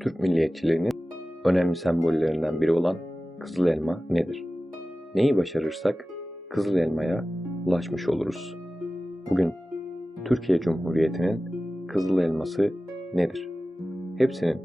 Türk milliyetçiliğinin önemli sembollerinden biri olan Kızıl Elma nedir? Neyi başarırsak Kızıl Elma'ya ulaşmış oluruz. Bugün Türkiye Cumhuriyeti'nin Kızıl Elması nedir? Hepsinin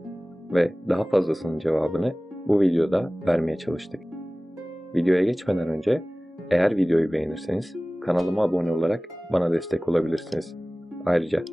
ve daha fazlasının cevabını bu videoda vermeye çalıştık. Videoya geçmeden önce eğer videoyu beğenirseniz kanalıma abone olarak bana destek olabilirsiniz. Ayrıca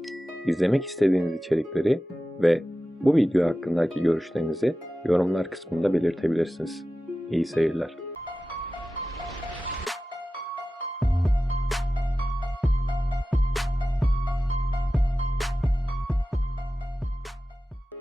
izlemek istediğiniz içerikleri ve bu video hakkındaki görüşlerinizi yorumlar kısmında belirtebilirsiniz. İyi seyirler.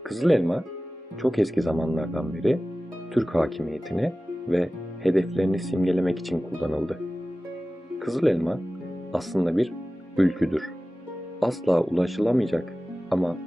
Kızıl elma çok eski zamanlardan beri Türk hakimiyetini ve hedeflerini simgelemek için kullanıldı. Kızıl elma aslında bir ülküdür. Asla ulaşılamayacak ama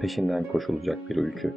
peşinden koşulacak bir ülkü.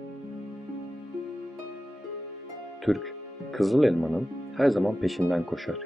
Türk, Kızıl Elma'nın her zaman peşinden koşar.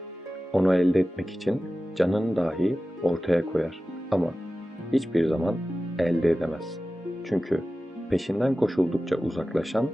Onu elde etmek için canını dahi ortaya koyar ama hiçbir zaman elde edemez. Çünkü peşinden koşuldukça uzaklaşan,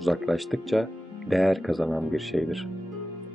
uzaklaştıkça değer kazanan bir şeydir.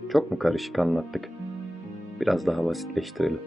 Çok mu karışık anlattık? Biraz daha basitleştirelim.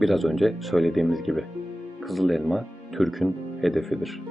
Biraz önce söylediğimiz gibi Kızıl Elma Türk'ün hedefidir.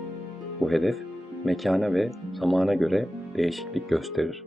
Bu hedef mekana ve zamana göre değişiklik gösterir.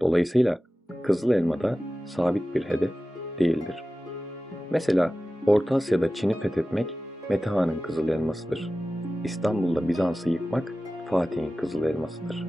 Dolayısıyla Kızıl Elma da sabit bir hedef değildir. Mesela Orta Asya'da Çin'i fethetmek Metehan'ın Kızıl Elmasıdır. İstanbul'da Bizans'ı yıkmak Fatih'in Kızıl Elmasıdır.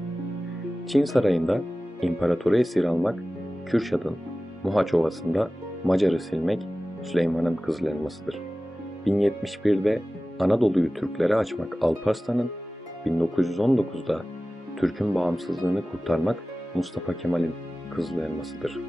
Çin sarayında imparatoru esir almak Kürşat'ın, Muhaç Ovası'nda Macar'ı silmek Süleyman'ın Kızıl Elmasıdır. 1071'de Anadolu'yu Türklere açmak Alparslan'ın, 1919'da Türk'ün bağımsızlığını kurtarmak Mustafa Kemal'in Kızıl Elmasıdır.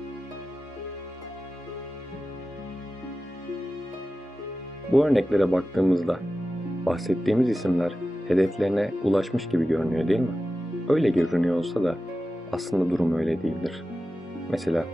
Bu örneklere baktığımızda bahsettiğimiz isimler hedeflerine ulaşmış gibi görünüyor değil mi? Öyle görünüyor olsa da aslında durum öyle değildir. Mesela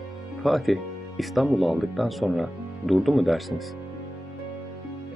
Fatih İstanbul'u aldıktan sonra durdu mu dersiniz?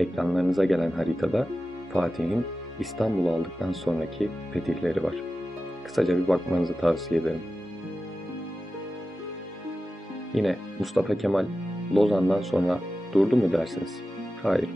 Ekranlarınıza gelen haritada Fatih'in İstanbul'u aldıktan sonraki fetihleri var. Kısaca bir bakmanızı tavsiye ederim. Yine Mustafa Kemal Lozan'dan sonra durdu mu dersiniz? Hayır.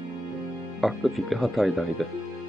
Aklı fikri Hatay'daydı.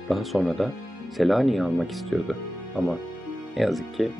Daha sonra da Selanik'i almak istiyordu. Ama ne yazık ki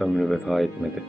ömrü vefa etmedi.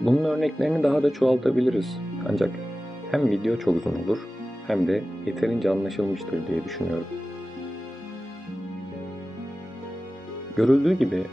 Bunun örneklerini daha da çoğaltabiliriz. Ancak hem video çok uzun olur hem de yeterince anlaşılmıştır diye düşünüyorum. Görüldüğü gibi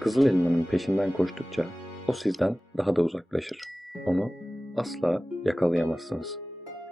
Kızıl Elma'nın peşinden koştukça o sizden daha da uzaklaşır. Onu asla yakalayamazsınız.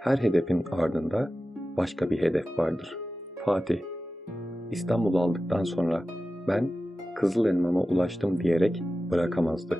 Her hedefin ardında başka bir hedef vardır. Fatih, İstanbul'u aldıktan sonra ben Kızıl Elma'ma ulaştım diyerek bırakamazdı.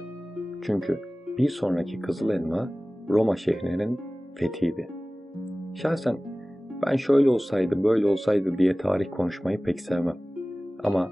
Çünkü bir sonraki Kızıl Elma Roma şehrinin fethiydi. Şahsen ben şöyle olsaydı böyle olsaydı diye tarih konuşmayı pek sevmem. Ama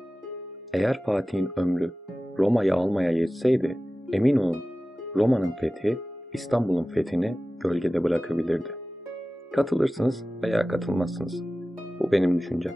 eğer Fatih'in ömrü Roma'yı almaya yetseydi emin olun Roma'nın fethi İstanbul'un fethini gölgede bırakabilirdi. Katılırsınız veya katılmazsınız. Bu benim düşüncem.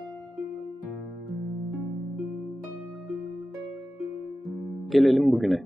Gelelim bugüne.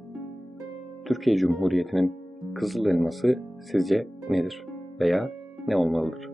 Türkiye Cumhuriyeti'nin Kızıl Elması sizce nedir veya ne olmalıdır?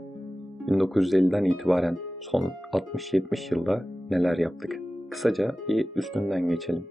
1950'den itibaren son 60-70 yılda neler yaptık? Kısaca bir üstünden geçelim.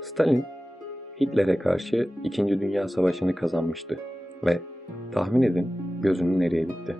Stalin Hitler'e karşı 2. Dünya Savaşı'nı kazanmıştı ve tahmin edin gözünün nereye bitti?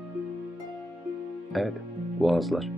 Evet, boğazlar.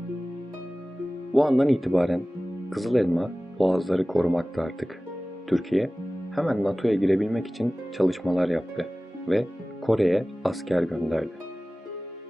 Bu andan itibaren Kızıl Elma boğazları korumakta artık. Türkiye hemen NATO'ya girebilmek için çalışmalar yaptı ve Kore'ye asker gönderdi.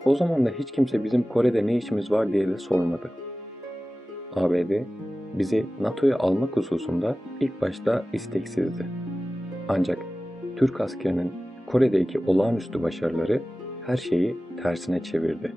O zaman da hiç kimse bizim Kore'de ne işimiz var diye de sormadı. ABD bizi NATO'ya almak hususunda ilk başta isteksizdi. Ancak Türk askerinin Kore'deki olağanüstü başarıları her şeyi tersine çevirdi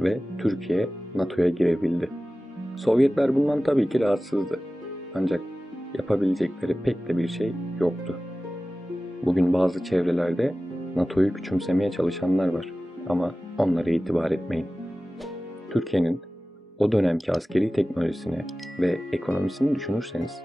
ve Türkiye NATO'ya girebildi. Sovyetler bundan tabii ki rahatsızdı. Ancak yapabilecekleri pek de bir şey yoktu. Bugün bazı çevrelerde NATO'yu küçümsemeye çalışanlar var ama onlara itibar etmeyin. Türkiye'nin o dönemki askeri teknolojisini ve ekonomisini düşünürseniz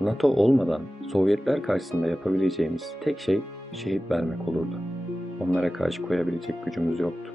NATO olmadan Sovyetler karşısında yapabileceğimiz tek şey şehit vermek olurdu. Onlara karşı koyabilecek gücümüz yoktu.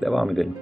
Devam edelim.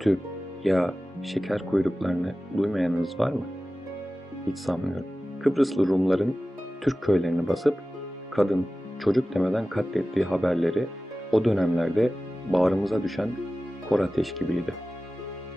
Tüp, yağ, şeker kuyruklarını duymayanınız var mı? Hiç sanmıyorum. Kıbrıslı Rumların Türk köylerini basıp kadın, çocuk demeden katlettiği haberleri o dönemlerde bağrımıza düşen kor ateş gibiydi.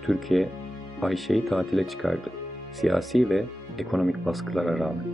Türkiye Ayşe'yi tatile çıkardı. Siyasi ve ekonomik baskılara rağmen.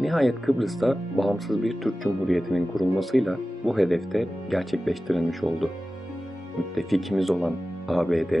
Nihayet Kıbrıs'ta bağımsız bir Türk Cumhuriyeti'nin kurulmasıyla bu hedefte gerçekleştirilmiş oldu. Müttefikimiz olan ABD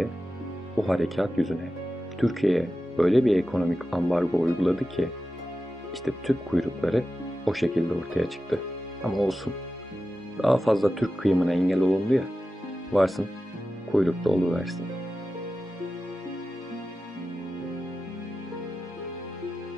bu harekat yüzüne Türkiye'ye böyle bir ekonomik ambargo uyguladı ki işte tüp kuyrukları o şekilde ortaya çıktı. Ama olsun. Daha fazla Türk kıyımına engel olundu ya. Varsın kuyrukta oluversin.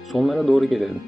Sonlara doğru gelelim.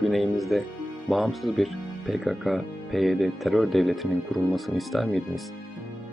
Güneyimizde bağımsız bir PKK, PYD terör devletinin kurulmasını ister miydiniz?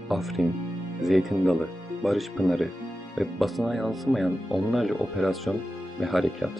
Afrin, Zeytin Dalı, Barış Pınarı ve basına yansımayan onlarca operasyon ve harekat.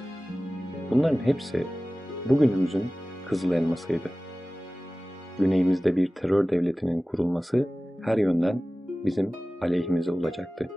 Bunların hepsi bugünümüzün kızıl elmasıydı. Güneyimizde bir terör devletinin kurulması her yönden bizim aleyhimize olacaktı.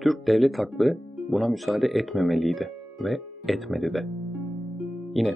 Türk devlet aklı buna müsaade etmemeliydi ve etmedi de. Yine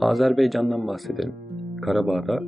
Azerbaycan'dan bahsedelim. Karabağ'da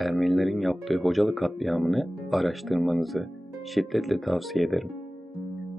Ermenilerin yaptığı hocalı katliamını araştırmanızı şiddetle tavsiye ederim.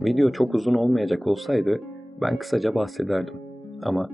Video çok uzun olmayacak olsaydı ben kısaca bahsederdim. Ama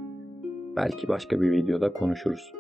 belki başka bir videoda konuşuruz.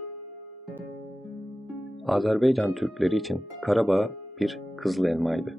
Azerbaycan Türkleri için Karabağ bir kızıl elmaydı.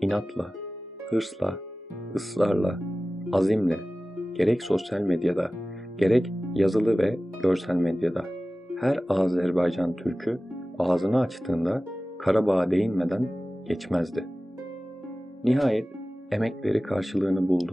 İnatla, hırsla, ısrarla, azimle, gerek sosyal medyada, gerek yazılı ve görsel medyada her Azerbaycan Türk'ü ağzını açtığında Karabağ'a değinmeden geçmezdi. Nihayet emekleri karşılığını buldu,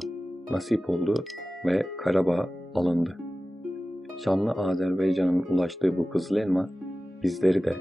nasip oldu ve Karabağ alındı. Şanlı Azerbaycan'ın ulaştığı bu kızıl elma bizleri de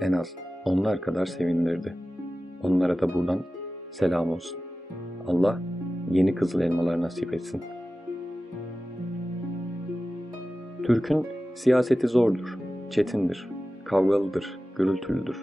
en az onlar kadar sevindirdi. Onlara da buradan selam olsun. Allah yeni kızıl elmalar nasip etsin. Türk'ün siyaseti zordur, çetindir, kavgalıdır, gürültülüdür.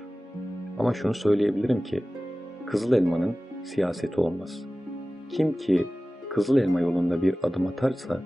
Ama şunu söyleyebilirim ki Kızıl Elma'nın siyaseti olmaz. Kim ki Kızıl Elma yolunda bir adım atarsa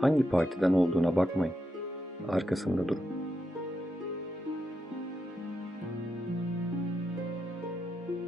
hangi partiden olduğuna bakmayın. Arkasında durun.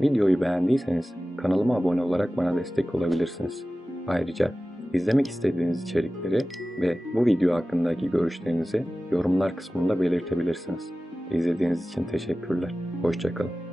Videoyu beğendiyseniz kanalıma abone olarak bana destek olabilirsiniz. Ayrıca izlemek istediğiniz içerikleri ve bu video hakkındaki görüşlerinizi yorumlar kısmında belirtebilirsiniz. İzlediğiniz için teşekkürler. Hoşçakalın.